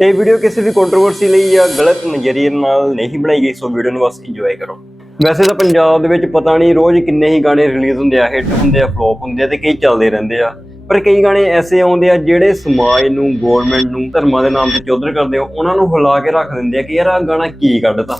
ਇਹ ਵੀਡੀਓ ਕਿਸੇ ਵੀ ਕੰਟਰੋਵਰਸੀ ਲਈ ਜਾਂ ਗਲਤ ਨਜ਼ਰੀਏ ਨਾਲ ਨਹੀਂ ਬਣਾਈ ਗਈ, ਸੋ ਵੀਡੀਓ ਨੂੰ ਬਸ ਇੰਜੋਏ ਕਰੋ। ਵੈਸੇ ਤਾਂ ਪੰਜਾਬ ਦੇ ਵਿੱਚ ਪਤਾ ਨਹੀਂ ਰੋਜ਼ ਕਿੰਨੇ ਹੀ ਗਾਣੇ ਰਿਲੀਜ਼ ਹੁੰਦੇ ਆ ਹਿੱਟ ਹੁੰਦੇ ਆ ਫਲੋਪ ਹੁੰਦੇ ਆ ਤੇ ਕਈ ਚੱਲਦੇ ਰਹਿੰਦੇ ਆ। ਪਰ ਕਈ ਗਾਣੇ ਐਸੇ ਆਉਂਦੇ ਆ ਜਿਹੜੇ ਸਮਾਜ ਨੂੰ ਗਵਰਨਮੈਂਟ ਨੂੰ, ਧਰਮਾਂ ਦੇ ਨਾਮ ਤੇ ਚੌਧਰ ਕਰਦੇ ਆ, ਉਹਨਾਂ ਨੂੰ ਹਿਲਾ ਕੇ ਰੱਖ ਦਿੰਦੇ ਆ ਕਿ ਯਾਰ ਆ ਗਾਣਾ ਕੀ ਕੱਢਤਾ।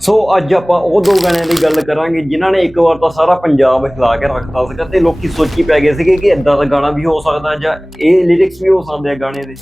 ਸੋ ਅੱਜ ਆਪਾਂ ਉਹ ਦੋ ਗਾਣਿਆਂ ਦੀ ਗੱਲ ਕਰਾਂਗੇ, ਜਿਨ੍ਹਾਂ ਨੇ ਇੱਕ ਵਾਰ ਤਾਂ ਸਾਰਾ ਪੰਜਾਬ ਹਿਲਾ ਕੇ ਰੱਖਤਾ ਸੀਗਾ ਤੇ ਲੋਕੀ ਸੋਚੀ ਪੈ ਗਏ ਸੀਗੇ ਕਿ ਇਦਾਂ ਦਾ ਗਾਣਾ ਵੀ ਹੋ ਸਕਦਾ ਜਾਂ ਇਹ ਲਿਰਿਕਸ ਵੀ ਹੋ ਸਕਦੇ ਆ ਗਾਣੇ ਦੇ।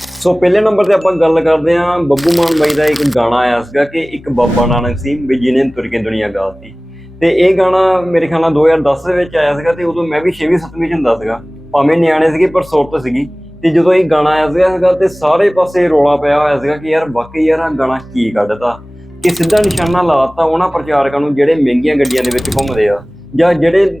ਸੋ ਪਹਿਲੇ ਨੰਬਰ ਤੇ ਆਪਾਂ ਗੱਲ ਕਰਦੇ ਹਾਂ। ਬੱਬੂ ਮਾਨ ਬਾਈ ਦਾ ਇੱਕ ਗਾਣਾ ਆਇਆ ਸੀਗਾ ਕਿ ਇੱਕ ਬਾਬਾ ਨਾਨਕ ਸੀ, ਵੀ ਜਿਹਨੇ ਤੁਰ ਕੇ ਦੁਨੀਆ ਗਾਲਤੀ। ਤੇ ਇਹ ਗਾਣਾ ਮੇਰੇ ਖਿਆਲ ਨਾਲ 2010 ਦੇ ਵਿੱਚ ਆਇਆ ਸੀਗਾ ਤੇ ਉਦੋਂ ਮੈਂ ਵੀ 6ਵੀਂ 7ਵੀਂ ਚ ਹੁੰਦਾ ਸੀਗਾ। ਭਾਵੇਂ ਨਿਆਣੇ ਸੀਗੇ, ਪਰ ਸੁਰਤ ਸੀਗੀ। ਤੇ ਜਦੋਂ ਇਹ ਗਾਣਾ ਆਇਆ ਸੀਗਾ ਤੇ ਸਾਰੇ ਪਾਸੇ ਰੋਲਾ ਪਿਆ ਹੋਇਆ ਸੀਗਾ ਕਿ ਯਾਰ ਵਾਕਈ ਯਾਰ ਆ ਗਾਣਾ ਕੀ ਕੱਢਤਾ। ਕਿ ਸਿੱਧਾ ਨਿਸ਼ਾਨਾ ਲਾਤਾ ਉਹਨਾਂ ਪ੍ਰਚਾਰਕਾਂ ਨੂੰ ਜਿਹੜੇ ਮਹਿੰਗੀਆਂ ਗੱਡੀਆਂ ਦੇ ਵਿੱਚ ਘੁੰਮਦੇ ਆ ਜਾਂ ਜਿਹੜੇ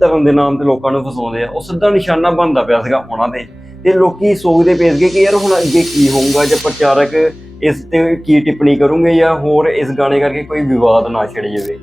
ਧਰਮ ਦੇ ਨਾਮ ਤੇ ਲੋਕਾਂ ਨੂੰ ਫਸਾਉਂਦੇ ਆ, ਉਹ ਸਿੱਧਾ ਨਿਸ਼ਾਨਾ ਬਣਦਾ ਪਿਆ ਸੀਗਾ ਉਹਨਾਂ ਤੇ। ਤੇ ਲੋਕੀ ਸੋਚਦੇ ਪਏ ਸੀਗੇ ਕਿ ਯਾਰ ਹੁਣ ਅੱਗੇ ਕੀ ਹੋਊਗਾ, ਜੇ ਪ੍ਰਚਾਰਕ ਇਸ ਤੇ ਕੀ ਟਿੱਪਣੀ ਕਰੂਗੇ ਜਾਂ ਹੋਰ ਇਸ ਗਾਣੇ ਕਰਕੇ ਕੋਈ ਵਿਵਾਦ ਨਾ ਛਿੜ ਜਾਵੇ।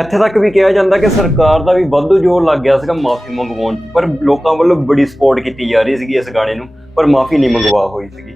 ਇੱਥੇ ਤੱਕ ਵੀ ਕਿਹਾ ਜਾਂਦਾ ਕਿ ਸਰਕਾਰ ਦਾ ਵੀ ਵਾਧੂ ਜ਼ੋਰ ਲੱਗ ਗਿਆ ਸੀਗਾ ਮਾਫੀ ਮੰਗਵਾਉਣ ਪਰ ਲੋਕਾਂ ਵੱਲੋਂ ਬੜੀ ਸਪੋਰਟ ਕੀਤੀ ਜਾ ਰਹੀ ਸੀਗੀ ਇਸ ਗਾਣੇ ਨੂੰ, ਪਰ ਮਾਫੀ ਨਹੀਂ ਮੰਗਵਾ ਹੋਈ ਸੀਗੀ।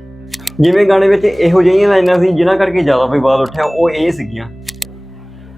ਜਿਵੇਂ ਗਾਣੇ ਵਿੱਚ ਇਹੋ ਜਿਹੀਆਂ ਲਾਈਨਾਂ ਸੀ, ਜਿਨ੍ਹਾਂ ਕਰਕੇ ਜ਼ਿਆਦਾ ਵਿਵਾਦ ਉੱਠਿਆ, ਉਹ ਇਹ ਸੀਗੀਆਂ।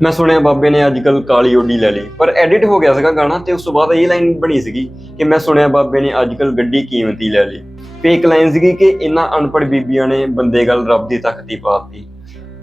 ਮੈਂ ਸੁਣਿਆ ਬਾਬੇ ਨੇ ਅੱਜ ਕੱਲ ਕਾਲੀ ਓਡੀ ਲੈ ਲਈ, ਪਰ ਐਡਿਟ ਹੋ ਗਿਆ ਸੀਗਾ ਗਾਣਾ ਤੇ ਉਸ ਤੋਂ ਬਾਅਦ ਇਹ ਲਾਈਨ ਬਣੀ ਸੀਗੀ ਕਿ ਮੈਂ ਸੁਣਿਆ ਬਾਬੇ ਨੇ ਅੱਜ ਕੱਲ ਗੱਡੀ ਕੀਮਤੀ ਲੈ ਲਈ। ਤੇ ਇੱਕ ਲਾਈਨ ਸੀਗੀ ਕਿ ਇਹਨਾਂ ਅਨਪੜ੍ਹ ਬੀਬੀਆਂ ਨੇ ਬੰਦੇ ਗੱਲ ਰੱਬ ਦੀ ਤਖਤੀ ਪਾਤੀ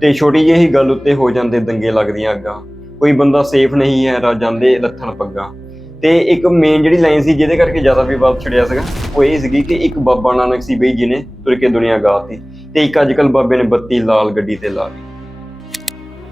ਤੇ ਛੋਟੀ ਜਿਹੀ ਗੱਲ ਉੱਤੇ ਹੋ ਜਾਂਦੇ ਦੰਗੇ ਲੱਗਦੀਆਂ ਅੱਗਾ। ਕੋਈ ਬੰਦਾ ਸੇਫ ਨਹੀਂ ਹੈ ਰਾ ਜਾਂਦੇ ਲੱਥਣ ਪੱਗਾ। ਤੇ ਇੱਕ ਮੇਨ ਜਿਹੜੀ ਲਾਈਨ ਸੀ ਜਿਹਦੇ ਕਰਕੇ ਜ਼ਿਆਦਾ ਵਿਵਾਦ ਛਿੜਿਆ ਸੀਗਾ, ਉਹ ਇਹ ਸੀਗੀ ਕਿ ਇੱਕ ਬਾਬਾ ਨਾਨਕ ਸੀ ਬਈ ਜਿਹਨੇ ਤੁਰ ਕੇ ਦੁਨੀਆ ਗਾਤੀ ਤੇ ਇੱਕ ਅੱਜ ਕੱਲ ਬਾਬੇ ਨੇ ਬੱਤੀ ਲਾਲ ਗੱਡੀ ਤੇ ਲਾ ਲਈ।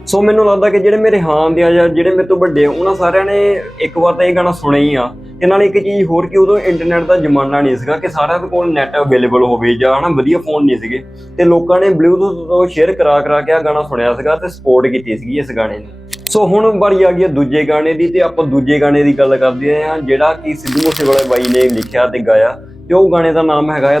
ਸੋ ਮੈਨੂੰ ਲੱਗਦਾ ਕਿ ਜਿਹੜੇ ਮੇਰੇ ਹਾਂ ਦੇ ਆ ਜਾਂ ਜਿਹੜੇ ਮੇਰੇ ਤੋਂ ਵੱਡੇ ਆ, ਉਹਨਾਂ ਸਾਰਿਆਂ ਨੇ ਇੱਕ ਵਾਰ ਤਾਂ ਇਹ ਗਾਣਾ ਸੁਣਿਆ ਹੀ ਆ। ਤੇ ਨਾਲ ਇੱਕ ਚੀਜ਼ ਹੋਰ ਕਿ ਉਦੋਂ ਇੰਟਰਨੈਟ ਦਾ ਜ਼ਮਾਨਾ ਨਹੀਂ ਸੀਗਾ ਕਿ ਸਾਰਿਆਂ ਦੇ ਕੋਲ ਨੈਟ ਅਵੇਲੇਬਲ ਹੋਵੇ ਜਾਂ ਹਨਾ ਵਧੀਆ ਫੋਨ ਨਹੀਂ ਸੀਗੇ। ਤੇ ਲੋਕਾਂ ਨੇ ਬਲੂਟੂਥ ਤੋਂ ਸ਼ੇਅਰ ਕਰਾ ਕਰਾ ਕੇ ਆ ਗਾਣਾ ਸੁਣਿਆ ਸੀਗਾ ਤੇ ਸਪੋਰਟ ਕੀਤੀ ਸੀਗੀ ਇਸ ਗਾਣੇ ਨੂੰ। ਸੋ ਹੁਣ ਵਾਰੀ ਆ ਗਈ ਆ ਦੂਜੇ ਗਾਣੇ ਦੀ ਤੇ ਆਪਾਂ ਦੂਜੇ ਗਾਣੇ ਦੀ ਗੱਲ ਕਰਦੇ ਹਾਂ ਜਿਹੜਾ ਕਿ ਸਿੱਧੂ ਮੂਸੇਵਾਲੇ ਬਾਈ ਨੇ ਲਿਖਿਆ ਤੇ ਗਾਇਆ। ਤੇ ਉਹ ਗਾਣੇ ਦਾ ਨਾਮ ਹੈਗਾ ਆ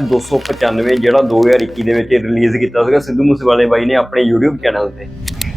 295 ਜਿਹੜਾ 2021 ਦੇ ਵਿੱਚ ਰਿਲੀਜ਼ ਕੀਤਾ ਸੀਗਾ। ਸਿੱਧੂ ਮੂਸੇਵਾਲੇ ਬਾਈ ਨੇ ਆਪਣੇ YouTube ਚੈਨਲ ਤੇ।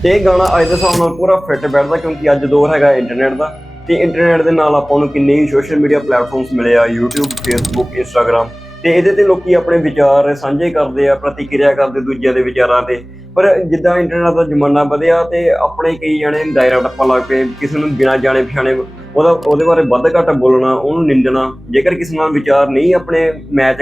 ਤੇ ਇਹ ਗਾਣਾ ਅੱਜ ਦੇ ਹਿਸਾਬ ਨਾਲ ਪੂਰਾ ਫਿੱਟ ਬੈਠਦਾ ਕਿਉਂਕਿ ਅੱਜ ਦੌਰ ਹੈਗਾ ਇੰਟਰਨੈਟ ਦਾ ਤੇ ਇੰਟਰਨੈਟ ਦੇ ਨਾਲ ਆਪਾਂ ਨੂੰ ਕਿੰਨੇ ਹੀ ਸੋਸ਼ਲ ਮੀਡੀਆ ਪਲੇਟਫਾਰਮਸ ਮਿਲੇ ਆ, YouTube, Facebook, Instagram ਤੇ ਇਹਦੇ ਤੇ ਲੋਕੀ ਆਪਣੇ ਵਿਚਾਰ ਸਾਂਝੇ ਕਰਦੇ ਆ, ਪ੍ਰਤੀਕਿਰਿਆ ਕਰਦੇ ਦੂਜਿਆਂ ਦੇ ਵਿਚਾਰਾਂ ਤੇ। ਪਰ ਜਿੱਦਾਂ ਇੰਟਰਨੈਟ ਦਾ ਜ਼ਮਾਨਾ ਵਧਿਆ ਤੇ ਆਪਣੇ ਕਈ ਜਣੇ ਡਾਇਰੈਕਟ ਆਪਾਂ ਲੱਗ ਪਏ ਕਿਸੇ ਨੂੰ ਬਿਨਾਂ ਜਾਣੇ ਪਛਾਣੇ ਉਹਦਾ ਉਹਦੇ ਬਾਰੇ ਵੱਧ ਘੱਟ ਬੋਲਣਾ, ਉਹਨੂੰ ਨਿੰਦਣਾ, ਜੇਕਰ ਕਿਸੇ ਨਾਲ ਵਿਚਾਰ ਨਹੀਂ ਆਪਣੇ ਮੈਚ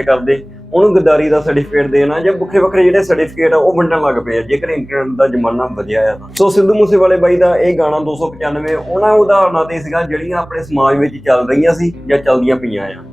ਕਰਦੇ ਉਹਨੂੰ ਗਦਾਰੀ ਦਾ ਸਰਟੀਫਿਕੇਟ ਦੇਣਾ, ਜਾਂ ਵੱਖਰੇ ਵੱਖਰੇ ਜਿਹੜੇ ਸਰਟੀਫਿਕੇਟ ਆ, ਉਹ ਵੰਡਣ ਲੱਗ ਪਏ ਆ, ਜੇਕਰ ਇੰਟਰਨੈਟ ਦਾ ਜ਼ਮਾਨਾ ਵਧਿਆ ਆ ਤਾਂ। ਸੋ ਸਿੱਧੂ ਮੂਸੇਵਾਲੇ ਬਾਈ ਦਾ ਇਹ ਗਾਣਾ 295 ਉਹਨਾਂ ਉਦਾਹਰਨਾਂ ਤੇ ਸੀਗਾ, ਜਿਹੜੀਆਂ ਆਪਣੇ ਸਮਾਜ ਵਿੱਚ ਚੱਲ ਰਹੀਆਂ ਸੀ, ਜਾਂ ਚੱਲਦੀਆਂ ਪਈਆਂ ਆ।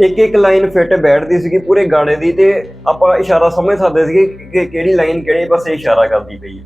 ਇੱਕ ਇੱਕ ਲਾਈਨ ਫਿੱਟ ਬੈਠਦੀ ਸੀਗੀ ਪੂਰੇ ਗਾਣੇ ਦੀ, ਤੇ ਆਪਾਂ ਇਸ਼ਾਰਾ ਸਮਝ ਸਕਦੇ ਸੀਗੇ ਕਿ ਕਿਹੜੀ ਲਾਈਨ ਕਿਹੜੇ ਪਾਸੇ ਇਸ਼ਾਰਾ ਕਰਦੀ ਪਈ ਹੈ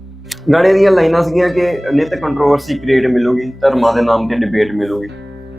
ਗਾਣੇ ਦੀਆਂ ਲਾਈਨਾਂ ਸੀਗੀਆਂ ਕਿ ਨਿਤ ਕੰਟਰੋਵਰਸੀ ਕ੍ਰੀਏਟ ਮਿਲੂਗੀ, ਧਰਮਾਂ ਦੇ ਨਾਮ ਤੇ ਡਿਬੇਟ ਮਿਲੂਗੀ,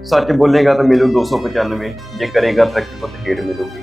ਸੱਚ ਬੋਲੇਗਾ ਤਾਂ ਮਿਲੂ 295 ਜੇ ਕਰੇਗਾ ਤਰੱਕੀ ਪੁੱਤ ਹੇਠ ਮਿਲੂਗੀ।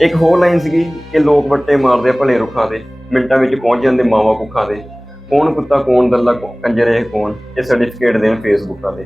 ਇੱਕ ਹੋਰ ਲਾਈਨ ਸੀਗੀ ਕਿ ਲੋਕ ਵੱਟੇ ਮਾਰਦੇ ਆ ਭਲੇ ਰੁੱਖਾਂ ਦੇ ਮਿੰਟਾਂ ਵਿੱਚ ਪਹੁੰਚ ਜਾਂਦੇ ਮਾਵਾ ਕੁੱਖਾਂ ਦੇ ਕੌਣ ਕੁੱਤਾ, ਕੌਣ ਦੱਲਾ ਕੰਜਰੇ, ਇਹ ਕੌਣ? ਇਹ ਸਰਟੀਫਿਕੇਟ ਦੇਣ ਫੇਸਬੁੱਕਾਂ 'ਤੇ।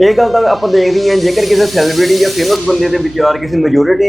ਇਹ ਗੱਲ ਤਾਂ ਆਪਾਂ ਦੇਖਦੇ ਹਾਂ ਜੇਕਰ ਕਿਸੇ ਸੈਲੀਬ੍ਰਿਟੀ ਜਾਂ ਫੇਮਸ ਬੰਦੇ ਦੇ ਵਿਚਾਰ ਕਿਸੇ ਮੈਜੋਰਿਟੀ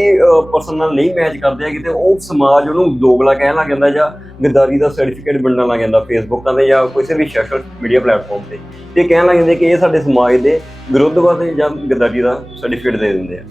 ਪਰਸਨ ਨਾਲ ਨਹੀਂ ਮੈਚ ਕਰਦੇ ਆ ਕਿਤੇ ਉਹ ਸਮਾਜ ਉਹਨੂੰ ਦੋਗਲਾ ਕਹਿਣ ਲੱਗ ਜਾਂਦਾ ਜਾਂ ਗਦਾਰੀ ਦਾ ਸਰਟੀਫਿਕੇਟ ਬਣਨ ਲੱਗ ਜਾਂਦਾ ਫੇਸਬੁੱਕਾਂ ਤੇ ਜਾਂ ਕਿਸੇ ਵੀ ਸੋਸ਼ਲ ਮੀਡੀਆ ਪਲੇਟਫਾਰਮ ਤੇ। ਤੇ ਕਹਿਣ ਲੱਗ ਜਾਂਦੇ ਕਿ ਇਹ ਸਾਡੇ ਸਮਾਜ ਦੇ ਵਿਰੁੱਧ ਵਿਰੁੱਧਵਾਦ ਜਾਂ ਗਦਾਰੀ ਦਾ ਸਰਟੀਫਿਕੇਟ ਦੇ ਦਿੰਦੇ ਆ।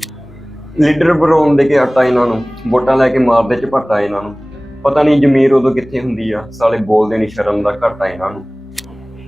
ਲੀਡਰ ਬਣਾਉਣ ਦੇ ਕੇ ਆਟਾ ਇਹਨਾਂ ਨੂੰ, ਵੋਟਾਂ ਲੈ ਕੇ ਮਾਰਦੇ ਝਪੱਟਾ ਇਹਨਾਂ ਨੂੰ। ਪਤਾ ਨਹੀਂ ਜ਼ਮੀਰ ਉਦੋਂ ਕਿੱਥੇ ਹੁੰਦੀ ਆ, ਸਾਲੇ ਬੋਲਦੇ ਨਹੀਂ ਸ਼ਰਮ ਦਾ ਘਾਟਾ ਇਹਨਾਂ ਨੂੰ।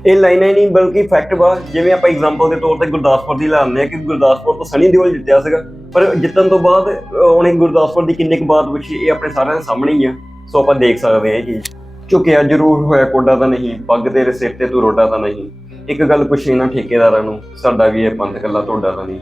ਇਹ ਲਾਈਨਾਂ ਹੀ ਨਹੀਂ, ਬਲਕਿ ਫੈਕਟ ਵਾ, ਜਿਵੇਂ ਆਪਾਂ ਐਗਜ਼ਾਮਪਲ ਦੇ ਤੌਰ ਤੇ ਗੁਰਦਾਸਪੁਰ ਦੀ ਲਾਉਂਦੇ ਆ ਕਿ ਗੁਰਦਾਸਪੁਰ ਤੋਂ ਸਨੀ ਦਿਓਲ ਜਿੱਤਿਆ ਸੀਗਾ। ਪਰ ਜਿੱਤਣ ਤੋਂ ਬਾਅਦ ਉਹਨੇ ਗੁਰਦਾਸਪੁਰ ਦੀ ਕਿੰਨੇ ਕੁ ਬਾਤ ਪੁੱਛੀ, ਇਹ ਆਪਣੇ ਸਾਰਿਆਂ ਦੇ ਸਾਹਮਣੇ ਹੀ ਆ। ਸੋ ਆਪਾਂ ਦੇਖ ਸਕਦੇ ਆ ਇਹ ਚੀਜ਼। ਝੁਕਿਆ ਜ਼ਰੂਰ ਹੋਇਆ ਕੋਡਾ ਤਾਂ ਨਹੀਂ, ਪੱਗ ਤੇਰੇ ਸਿਰ ਤੇ ਤੂੰ ਰੋਡਾ ਤਾਂ ਨਹੀਂ। ਇੱਕ ਗੱਲ ਪੁੱਛੀ ਨਾ ਠੇਕੇਦਾਰਾਂ ਨੂੰ, ਸਾਡਾ ਵੀ ਇਹ ਪੰਥ ਕੱਲਾ ਤੁਹਾਡਾ ਤਾਂ ਨਹੀਂ।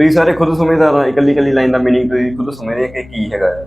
ਤੁਸੀਂ ਸਾਰੇ ਖੁਦ ਸਮਝਦਾਰ ਆ ਇਕੱਲੀ ਇਕੱਲੀ ਲਾਈਨ ਦਾ ਮੀਨਿੰਗ ਤੁਸੀਂ ਖੁਦ ਸਮਝਦੇ ਕਿ ਕੀ ਹੈਗਾ ਹੈ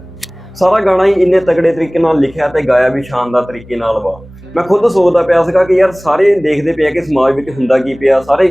ਸਾਰਾ ਗਾਣਾ ਹੀ ਇੰਨੇ ਤਕੜੇ ਤਰੀਕੇ ਨਾਲ ਲਿਖਿਆ ਤੇ ਗਾਇਆ ਵੀ ਸ਼ਾਨਦਾਰ ਤਰੀਕੇ ਨਾਲ ਵਾ। ਮੈਂ ਖੁਦ ਸੋਚਦਾ ਪਿਆ ਸੀਗਾ ਕਿ ਯਾਰ ਸਾਰੇ ਦੇਖਦੇ ਪਿਆ ਕਿ ਸਮਾਜ ਵਿੱਚ ਹੁੰਦਾ ਕੀ ਪਿਆ, ਸਾਰੇ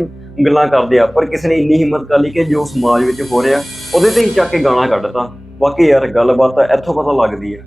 ਗੱਲਾਂ ਕਰਦੇ ਆ, ਪਰ ਕਿਸੇ ਨੇ ਇੰਨੀ ਹਿੰਮਤ ਕਰ ਲਈ ਕਿ ਜੋ ਸਮਾਜ ਵਿੱਚ ਹੋ ਰਿਹਾ, ਉਹਦੇ ਤੇ ਹੀ ਚੱਕ ਕੇ ਗਾਣਾ ਕੱਢਤਾ। ਬਾਕੀ ਯਾਰ ਗੱਲਬਾਤ ਤਾਂ ਇੱਥੋਂ ਪਤਾ ਲੱਗਦੀ ਹੈ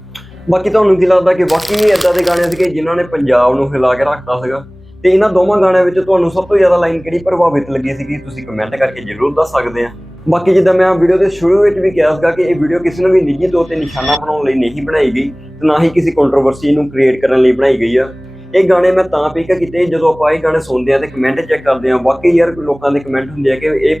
ਬਾਕੀ ਤੁਹਾਨੂੰ ਕੀ ਲੱਗਦਾ ਕਿ ਵਾਕਈ ਇਦਾਂ ਦੇ ਗਾਣੇ ਸੀਗੇ ਜਿਨ੍ਹਾਂ ਨੇ ਪੰਜਾਬ ਨੂੰ ਹਿਲਾ ਕੇ ਰੱਖਤਾ ਸੀਗਾ? ਤੇ ਇਹਨਾਂ ਦੋਵਾਂ ਗਾਣਿਆਂ ਵਿੱਚ ਤੁਹਾਨੂੰ ਸਭ ਤੋਂ ਜ਼ਿਆਦਾ ਲਾਈਨ ਕਿਹੜੀ ਪ੍ਰਭਾਵਿਤ ਲੱਗੀ ਸੀਗੀ? ਤੁਸੀਂ ਕਮੈਂਟ ਕਰਕੇ ਜ਼ਰੂਰ ਦੱਸ ਸਕਦੇ ਆ। ਬਾਕੀ ਜਿੱਦਾਂ ਮੈਂ ਵੀਡੀਓ ਦੇ ਸ਼ੁਰੂ ਵਿੱਚ ਵੀ ਕਿਹਾ ਸੀਗਾ ਕਿ ਇਹ ਵੀਡੀਓ ਕਿਸੇ ਨੂੰ ਵੀ ਨਿੱਜੀ ਤੌਰ ਤੇ ਨਿਸ਼ਾਨਾ ਬਣਾਉਣ ਲਈ ਨਹੀਂ ਬਣਾਈ ਗਈ ਤੇ ਨਾ ਹੀ ਕਿਸੇ ਕੰਟਰੋਵਰਸੀ ਨੂੰ ਕ੍ਰੀਏਟ ਕਰਨ ਲਈ ਬਣਾਈ ਗਈ ਆ। ਇਹ ਗਾਣੇ ਮੈਂ ਤਾਂ ਪਿਕ ਕੀਤੇ, ਜਦੋਂ ਆਪਾਂ ਇਹ ਗਾਣੇ ਸੁਣਦੇ ਆ ਤੇ ਕਮੈਂਟ ਚੈੱਕ ਕਰਦੇ ਆ। ਵਾਕਈ ਯਾਰ ਲੋਕਾਂ ਦੇ ਕਮੈਂਟ ਹੁੰਦੇ ਆ ਕਿ ਇਹ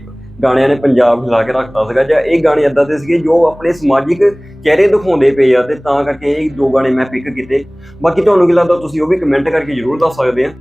ਗਾਣਿਆਂ ਨੇ ਪੰਜਾਬ ਹਿਲਾ ਕੇ ਰੱਖਤਾ ਸੀਗਾ ਜਾਂ ਇਹ ਗਾਣੇ ਏਦਾਂ ਦੇ ਸੀਗੇ ਜੋ ਆਪਣੇ ਸਮਾਜਿਕ ਚਿਹਰੇ ਦਿਖਾਉਂਦੇ ਪਏ ਆ ਤੇ ਤਾਂ ਕਰਕੇ ਇਹ ਦੋ ਗਾਣੇ ਮੈਂ ਪਿਕ ਕੀਤੇ। ਬਾਕੀ ਤੁਹਾਨੂੰ ਕੀ ਲੱਗਦਾ ਤੁਸੀਂ ਉਹ ਵੀ ਕਮੈਂਟ ਕਰਕੇ ਜਰੂਰ ਦੱਸ ਸਕਦੇ ਆ।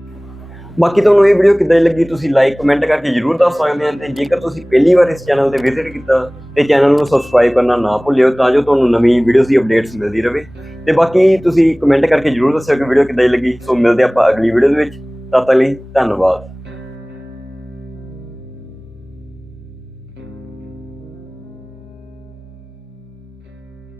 ਬਾਕੀ ਤੁਹਾਨੂੰ ਇਹ ਵੀਡੀਓ ਕਿੱਦਾਂ ਦੀ ਲੱਗੀ, ਤੁਸੀਂ ਲਾਈਕ ਕਮੈਂਟ ਕਰਕੇ ਜਰੂਰ ਦੱਸ ਸਕਦੇ ਆ ਤੇ ਜੇਕਰ ਤੁਸੀਂ ਪਹਿਲੀ ਵਾਰ ਇਸ ਚੈਨਲ ਤੇ ਵਿਜ਼ਿਟ ਕੀਤਾ ਤੇ ਚੈਨਲ ਨੂੰ ਸਬਸਕ੍ਰਾਈਬ ਕਰਨਾ ਨਾ ਭੁੱਲਿਓ, ਤਾਂ ਜੋ ਤੁਹਾਨੂੰ ਨਵੀਂ ਵੀਡੀਓਜ਼ ਦੀ ਅਪਡੇਟਸ ਮਿਲਦੀ ਰਹੇ। ਤੇ ਬਾਕੀ ਤੁਸੀਂ ਕਮੈਂਟ ਕਰਕੇ ਜਰੂਰ ਦੱਸਿਓ ਕਿ ਵੀਡੀਓ ਕਿੱਦਾਂ ਦੀ ਲੱਗੀ। ਸੋ ਮਿਲਦੇ ਆਪਾਂ ਅਗਲੀ ਵੀਡੀਓ ਦੇ ਵਿੱਚ। ਤਦ ਤੱਕ ਲਈ ਧੰਨਵਾਦ।